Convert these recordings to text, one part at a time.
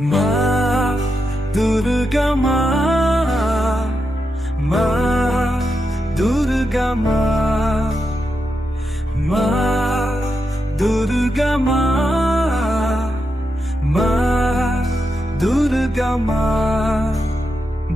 মা দুর্গা মা মা মা মা মা মা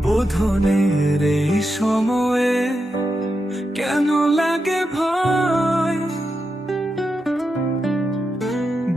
বোধনের সময়ে কেন লাগে ভয়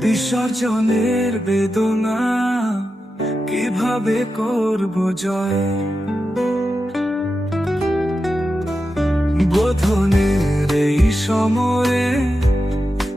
বিসর্জনের বেদনা কীভাবে করব জয়? বোধনের এই সময়ে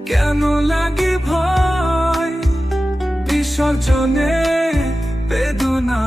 কেন লাগে ভয়? বিসর্জনে বেদনা,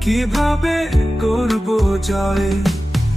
কীভাবে করব জয়?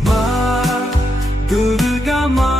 মা, দুর্গা মা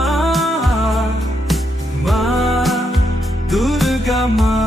মা, দুর্গা মা।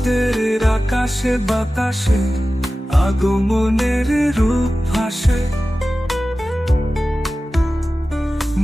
শরতের আকাশে, বাতাসে, আগমনের রূপ ভাসে।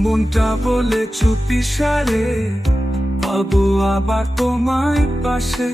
মনটা বলে চুপি সারে, পাবো আবার তোমায় পাশে।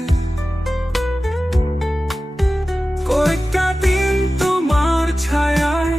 কয়েকটা দিন তোমার ছায়ায়,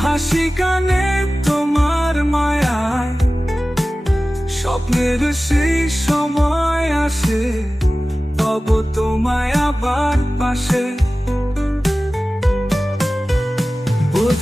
হাসি গানে তোমার মায়ায়। স্বপ্নের সেই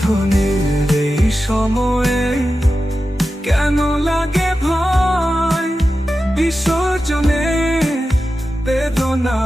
বোধনের এই সময়ে কেন লাগে ভয়? বিসর্জনে বেদনা।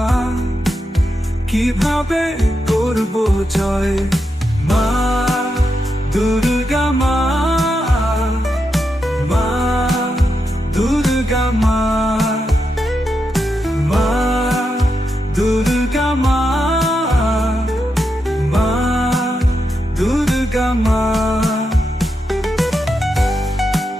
কীভাবে করব জয়? মা, দুর্গা মা মা, দুর্গা মা মা, দুর্গা মা।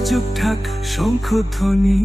বাজুক ঠাক শঙ্খ ধ্বনি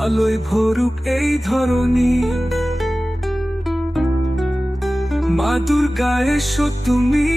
আলোয় ভরুক এই ধরনী মা দুর্গা এসো তুমি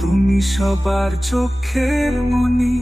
তুমি সবার চোখের মনি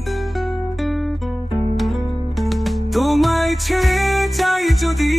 তোমায় ছেড়ে যাই যদি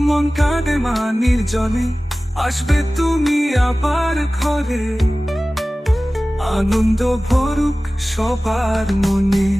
মন কাঁদে মা নির্জনে, আসবে তুমি আবার ঘরে। আনন্দ ভরুক সবার মনে।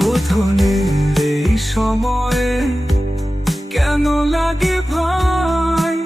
বোধনের এই সময়ে কেন লাগে ভয়?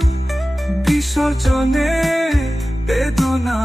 বিসর্জনে বেদনা।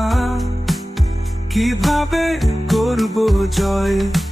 কীভাবে করব জয়?